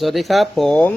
สวัสดีครับผม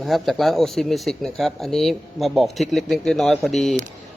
นะครับจากร้าน OC Music นะครับอันนี้มาบอกทริคเล็กๆน้อยๆพอดี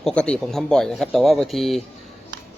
ปกติผมทำบ่อยนะครับ แต่ว่าบางที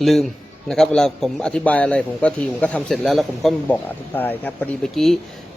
ลืมนะครับเวลาผมอธิบายอะไรผมก็ทีผมก็ทำเสร็จแล้วแล้วผมก็มาบอกอธิบายครับพอดีเมื่อกี้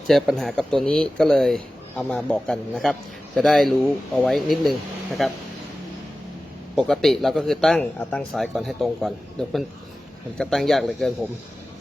เจอปัญหากับตัวนี้ก็เลยเอามาบอกกันนะครับ จะได้รู้เอาไว้นิดนึงนะครับ ปกติเราก็คือตั้งเอาตั้งสายก่อนให้ตรงก่อนเดี๋ยวมันมันก็ตั้งยากเหลือเกินผม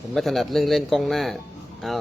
ผมไม่ถนัดเรื่องเล่นกล้องหน้าเอา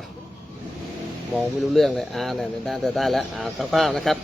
มองไม่รู้เรื่องเลยอ่าเนี่ยด้จะได้แล้วอ่าคร่าวๆนะครับ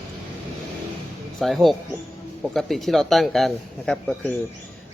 สาย 6 ปกติที่เราตั้งกันนะครับ ก็คือ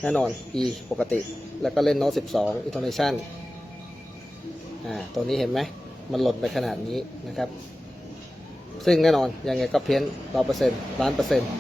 แน่นอน E ปกติ แล้วก็เล่นโน้ต12 intonation อ่าตัวนี้เห็นไหม มันหล่นไปขนาดนี้นะครับ ซึ่งแน่นอน ยังไงก็เพี้ยนร้อเปอร์เซ็นต์ล้านเปอร์เซ็นต์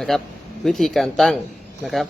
นะครับ วิธีการตั้งนะครับ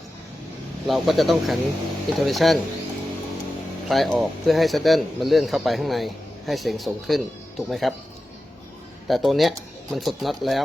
เราก็จะต้องขัน intonation คลายออกเพื่อให้ sudden มันเลื่อนเข้าไปข้างในให้เสียงสูงขึ้น ถูกไหมครับ แต่ตัวเนี้ยมันสุดน็อตแล้ว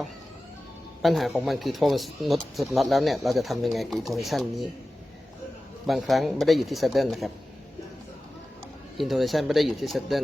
ปัญหาของมันคือพอมันน็อตสุดน็อตแล้วเนี่ยเราจะทำยังไงกับ intonation นี้ บางครั้งไม่ได้อยู่ที่ sudden นะครับ intonation ไม่ได้อยู่ที่ sudden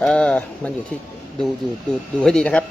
เออมันอยู่ที่ดูดูดูดูให้ดีนะครับ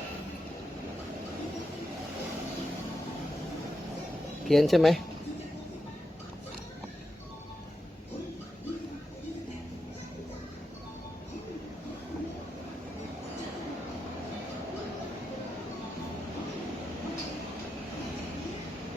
เพี้ยนใช่ไหม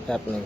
แป๊บหนึ่ง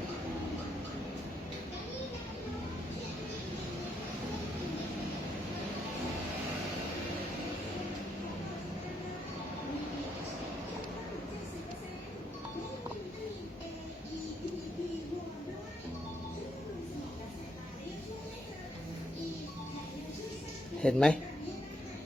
เห็นไหม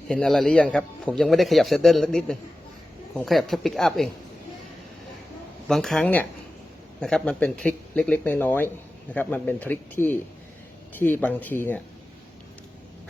เห็นอะไรหรือยังครับ ผมยังไม่ได้ขยับเซตเดิลสักนิดหนึ่งผมขยับแค่ปิกอัพเอง บางครั้งเนี่ย นะครับ มันเป็นทริคเล็กๆน้อยๆนะครับ มันเป็นทริคที่ที่บางทีเนี่ย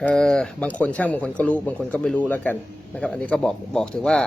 เออบางคนช่างบางคนก็รู้บางคนก็ไม่รู้แล้วกันนะครับ อันนี้ก็บอกบอกถือว่า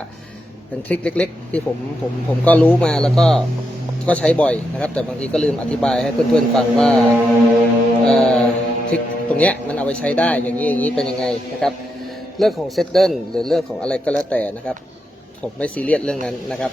เป็นทริคเล็ก ๆ ที่ผมผมผมก็รู้มาแล้วก็ก็ใช้บ่อยนะครับ แต่บางทีก็ลืมอธิบายให้เพื่อนๆฟังว่าเออทริคตรงเนี้ยมันเอาไปใช้ได้อย่างนี้อย่างนี้เป็นยังไงนะครับ เรื่องของเซตเดิลหรือเรื่องของอะไรก็แล้วแต่นะครับ ผมไม่ซีเรียสเรื่องนั้นนะครับ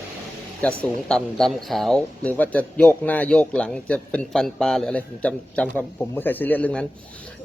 จะสูงต่ำดำขาว หรือว่าจะโยกหน้าโยกหลังจะเป็นฟันปลาหรืออะไรผมจำจำผมไม่เคยซีเรียสเรื่องนั้น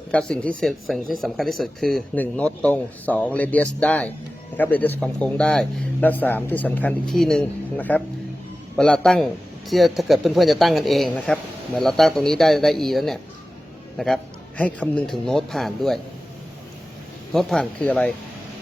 นะครับสิ่งที่สิ่งที่สำคัญที่สุดคือ 1 โน้ตตรง 2 เรเดียสได้นะครับเรเดียสความโค้งได้ และ 3 ที่สำคัญอีกที่หนึ่งนะครับ เวลาตั้งที่ถ้าเกิดเพื่อนๆจะตั้งกันเองนะครับ เหมือนเราตั้งตรงนี้ได้ได้ E แล้วเนี่ยนะครับให้คำนึงถึงโน้ตผ่านด้วย โน้ตผ่านคืออะไร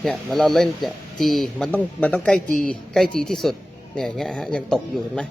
เนี่ยเวลาเราเล่นเนี่ย G มันต้องมันต้องใกล้ G ใกล้ G ที่สุด เนี่ยอย่างเงี้ยฮะยังตกอยู่เห็นไหม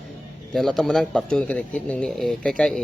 เดี๋ยวเราต้องมานั่งปรับจูนกันอีกนิดนึงนี่ A ใกล้ๆ A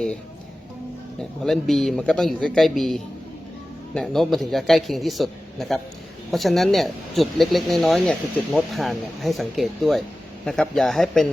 เนี่ยมาเล่น B มันก็ต้องอยู่ใกล้ๆ B เนี่ยโน้ตมันถึงจะใกล้เคียงที่สุดนะครับ เพราะฉะนั้นเนี่ยจุดเล็ก ๆ น้อยๆเนี่ยคือจุดโน้ตผ่านเนี่ยให้สังเกตด้วยนะครับ อย่าให้เป็น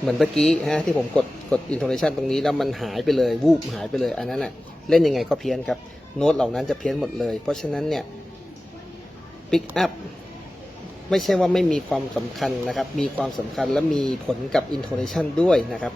เหมือนเมื่อกี้ฮะที่ผมกดกด intonation ตรงนี้แล้วมันหายไปเลย วูบหายไปเลยอันนั้นอะเล่นยังไงก็เพี้ยนครับ โน้ตเหล่านั้นจะเพี้ยนหมดเลย เพราะฉะนั้นเนี่ย pick up ไม่ใช่ว่าไม่มีความสำคัญนะครับ มีความสำคัญและมีผลกับ intonation ด้วยนะครับ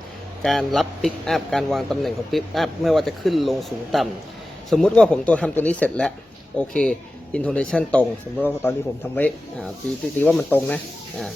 การรับ pick up การวางตำแหน่งของ pick up ไม่ว่าจะขึ้นลงสูงต่ำสมมุติว่าผมตัวทำตัวนี้เสร็จแล้ว โอเค intonation ตรง สมมติว่าตอนนี้ผมทำไว้อ่าตีตีว่ามันตรงนะอ่า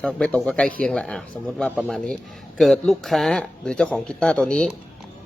ก็ไม่ตรงก็ใกล้เคียงแหละอ่าสมมติว่าประมาณนี้ เกิดลูกค้าหรือเจ้าของกีตาร์ตัวนี้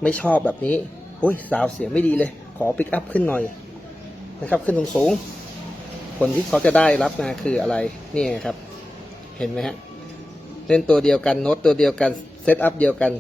ไม่ชอบแบบนี้โอ้ยสาวเสียงไม่ดีเลย ขอ pick up ขึ้นหน่อยนะครับขึ้นสูงสูง ลที่เขาจะได้รับมาคืออะไรนี่ไงครับ เห็นไหมฮะเล่นตัวเดียวกันโน้ตตัวเดียวกันเซตอัพเดียวกัน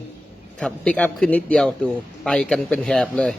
ขับปิกอัพขึ้นนิดเดียวดูไปกันเป็นแถบเลย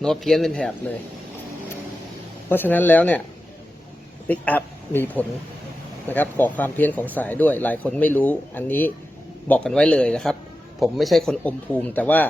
โน้ตเพี้ยนเป็นแถบเลย เพราะฉะนั้นแล้วเนี่ยปิกอัพมีผลนะครับ บอกความเพี้ยนของสายด้วย หลายคนไม่รู้ อันนี้บอกกันไว้เลยนะครับ ผมไม่ใช่คนอมภูมิ แต่ว่า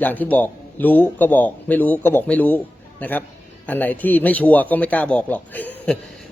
อย่างที่บอกรู้ก็บอกไม่รู้ก็บอกไม่รู้นะครับ อันไหนที่ไม่ชัวร์ก็ไม่กล้าบอกหรอก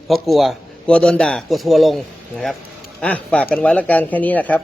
เพราะกลัวกลัวโดนด่ากลัวทัวลงนะครับอะฝากกันไว้ล้วกันแค่นี้นะครับ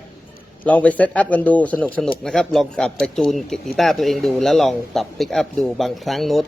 ลองไปเซตอัพกันดูสนุกสนุกนะครับ ลองกลับไปจูนกีตาร์ตัวเองดู แล้วลองปรับปิกอัพดูบางครั้งโน้ต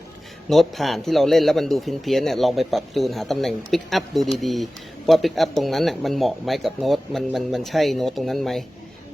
โน้ตผ่านที่เราเล่นแล้วมันดูเพี้ยนๆเนี่ยลองไปปรับจูนหาตำแหน่งปิกอัพดูดีๆว่าปิกอัพตรงนั้นน่ะมันเหมาะไหมกับโน้ตมันมันมันใช่โน้ตตรงนั้นไหม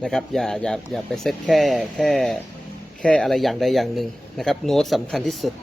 นะครับอย่าอย่าอย่าไปเซตแค่แค่แค่อะไรอย่างใดอย่างหนึ่งนะครับโน้ตสำคัญที่สุด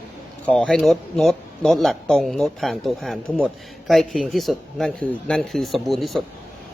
ขอให้โน้ตโน้ตโน้ตหลักตรงโน้ตผ่านตัวผ่านทั้งหมดใกล้เคียงที่สุดนั่นคือนั่นคือสมบูรณ์ที่สุด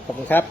ขอบคุณครับ